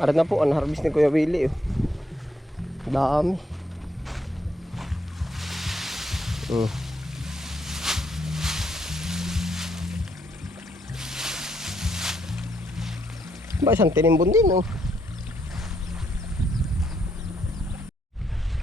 Ara na po, ang harvest ni Kuya Willie. Oh. Dami. Oh. Ba, isang tinimbon din, oh.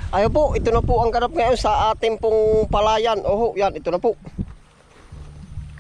Ayo po, ito na po ang ganap ngayon sa ating pong palayan. Oho, yan, ito na po.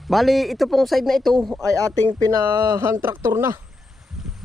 Bali, ito pong side na ito ay ating pinahan traktor na.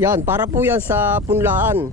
Yan, para po yan sa punlaan.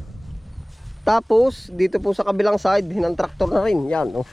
Tapos, dito po sa kabilang side, hinang traktor na rin. Yan, oh.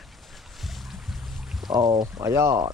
Oh, ayan.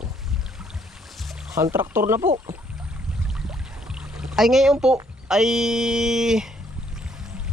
Hand traktor na po. Ay ngayon po, ay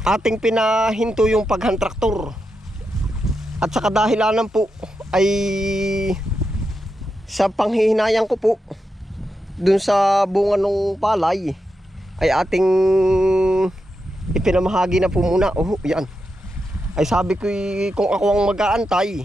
ating pinahinto yung paghan traktor. At sa kadahilanan po ay sa panghihinayang ko po dun sa bunga ng palay ay ating ipinamahagi na po muna. Oh, yan. Ay sabi ko kung ako ang mag-aantay,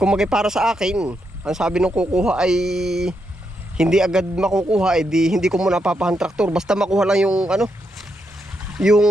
kung magay para sa akin, ang sabi ng kukuha ay hindi agad makukuha, eh di hindi ko muna papahan traktor. Basta makuha lang yung ano, yung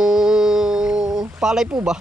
palay po ba?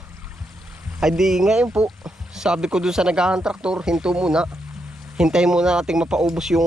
Ay di ngayon po, sabi ko dun sa nagahan traktor, hinto muna. Hintayin muna nating mapaubos yung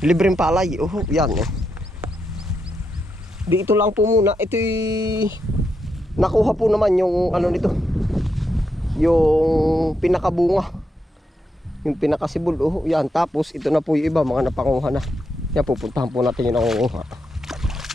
libreng palay. Oh, yan oh. Di ito lang po muna. Ito'y nakuha po naman yung ano nito. Yung pinakabunga. Yung pinakasibol. Oh, yan. Tapos ito na po yung iba, mga napanguha na. Yan, pupuntahan po natin yung nakunguha.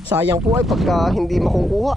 Sayang po ay pagka hindi makukuha.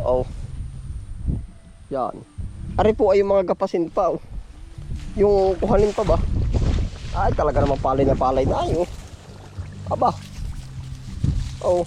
Oh. Yan. Ari po ay yung mga gapasin pa. Oh. Yung kuhanin pa ba? Ay, talaga naman palay na palay na ayo. Aba. Oh.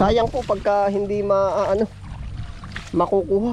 Sayang po pagka hindi ma ano makukuha.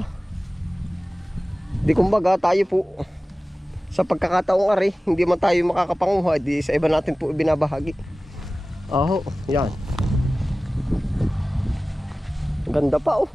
Di kumbaga tayo po sa pagkakataong ari, hindi man tayo makakapanguha, di sa iba natin po ibinabahagi. Oh, yan. Ganda pa oh.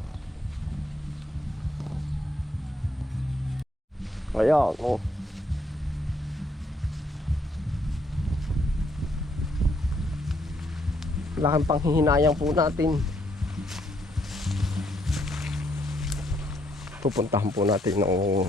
Ayan, oh. Laking panghihinayang po natin. Pupuntahan po natin ng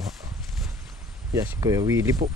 Yes, Kuya Willie po.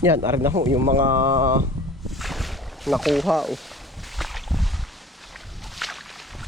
Yan, arin na yung mga nakuha. Oh.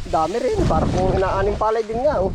Dami rin, para kung inaaning palay din nga. Oh.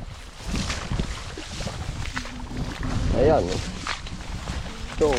Ayan. Oh. Ito.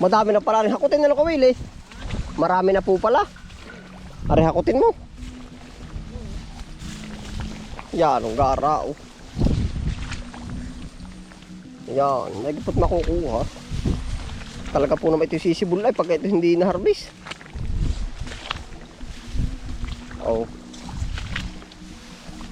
Madami na pala rin. Hakutin na lang kawili. Marami na po pala. Ari hakutin mo. Yan, ang gara. Oh. Yan, nagipot makukuha. Talaga po naman ito yung sisibol ay ito hindi na-harvest. Oh.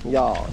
Yan.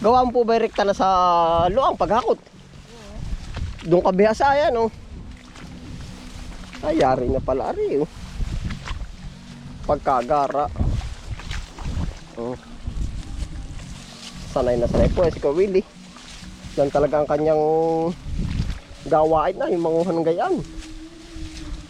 Gawaan po ba rekta na sa luang paghakot? Doon ka bihasa yan oh. Ay, yari na pala ari oh. Pagkagara. Oh. Sanay na sanay po eh, si Ka Willie. Yan talaga ang kanyang gawain na, yung manguha ng.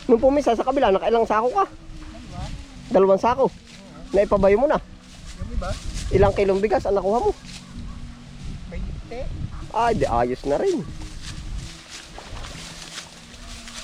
Nung pumisa sa kabila, nakailang sako ka? Dalawang sako. Naipabayo mo na. Yan ba? Ilang kilong bigas ang nakuha mo? 20. Ay, di ayos na rin.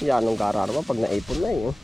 Yan, ang gara naman pag naipon na eh. oh.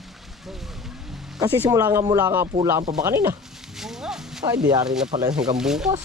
Kasi simula nga mula nga pula ang pa ba kanina? Oo. Ay, di na pala hanggang bukas.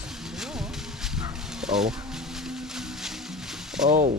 Oh. Oh.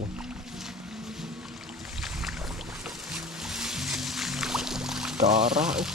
Gara eh.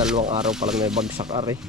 Dalawang araw pa lang may bagsak are. Hmm.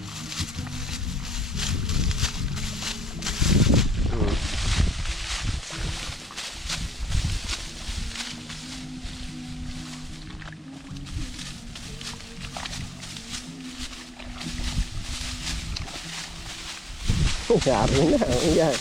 Yari na. Yan.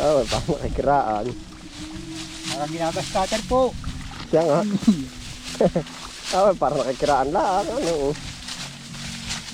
Oh, parang makikiraan. Parang ginagas cutter po. Siya nga. Ah, para nakikiraan lang. Ano.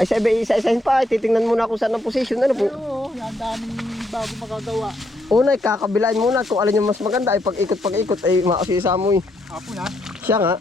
Ay, sa iba, isa-isahin pa. Titingnan muna kung saan ang position. Ano po? Oo, daming bago magagawa. Una, kakabilain muna kung alin yung mas maganda. Ay, pag-ikot, pag-ikot, ay maasisa mo eh. Hapon ha? Siya nga.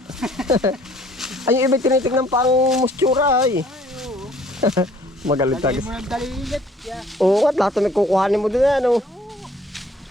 ay, yung iba tinitingnan pa ang mustura ay. Ay, oo. Magaling Dali tagas. mo ng dalilit. Yeah. Oo, at lahat na kukuhanin mo din ano.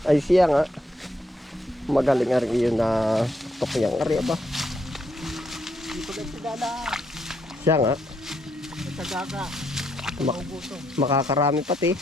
Ay, siya nga. Magaling nga rin yun na tukyang ari ba? Di pa nagsaga na. Siya nga. Nagsaga ka. Ma-. Makakarami pati.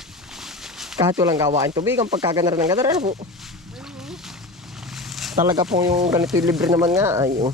Kahit walang gawain tubig, ang pagkaganar ng gadar, ano po? Talaga po yung ganito yung libre naman nga. Ay, oh.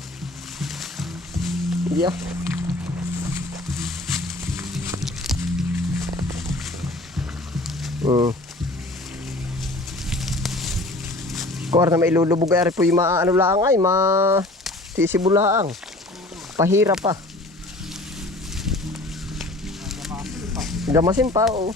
Yeah. Mm. Kuwar na mailulubog ay po yung maano lang ay, ma sisibulaang. Pahira pa. Gamasin pa, oh.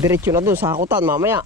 Diretso na dun sa hakutan mamaya.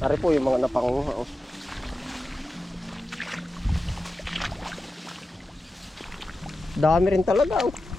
Ari po yung mga napanguha. Oh. Dami rin talaga. Oh.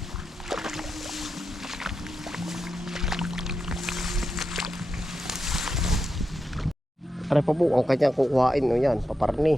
Ari pa po ang kanyang kukuhain. No, yan, paparni.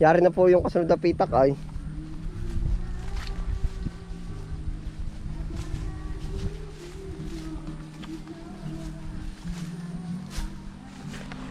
Yari na po yung kasunod na pitak ay.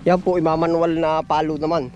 Yan po, imamanual na palo naman.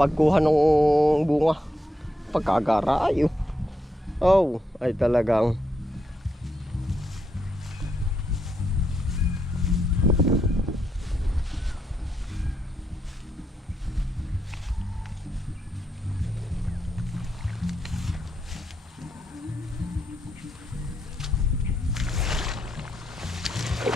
Pagkuha ng bunga. Pagkagara, ay oh. Oh, ay talagang.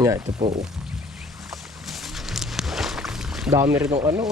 Yan, ito po. Dami rin ng ano.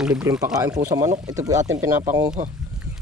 Libreng pakain po sa manok. Ito po ating pinapanguha.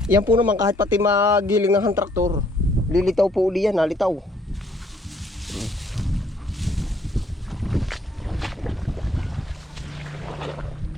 Yan po naman kahit pati magiling ng traktor. Lilitaw po uli yan, nalitaw.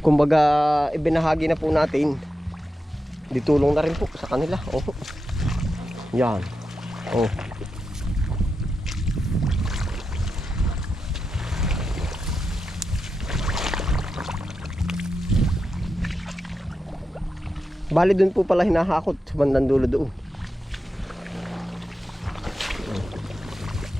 Kumbaga, ibinahagi na po natin. Ditulong na rin po sa kanila. Oh. Yan. Oh. Bali doon po pala hinahakot sa bandang dulo doon.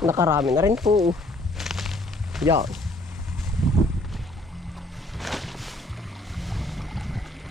Nakarami na rin po. Yan.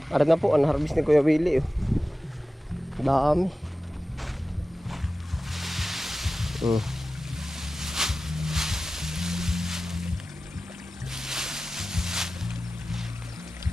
Ara na po, ang harvest ni Kuya Willie. Oh. Dami. Mm.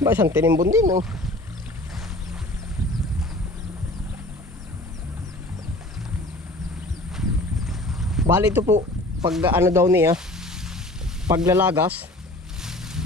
Ba, isang tinimbon din, oh. Bali ito po, pag ano daw niya, paglalagas,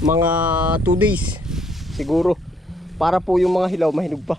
mga 2 days, siguro. Para po yung mga hilaw mahinog pa.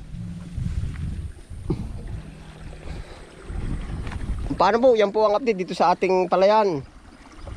Paano po? Yan po ang update dito sa ating palayan.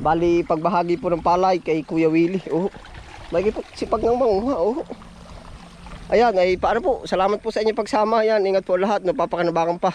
Bali, pagbahagi po ng palay kay Kuya Willie. Oh. Sipag ng manguha. Oh. Ayan, ay paano po? Salamat po sa inyong pagsama. Yan, ingat po lahat. Napapakanabakan pa.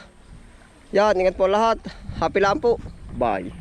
Yan, ingat po lahat. Happy lang po. Bye.